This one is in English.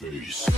Peace.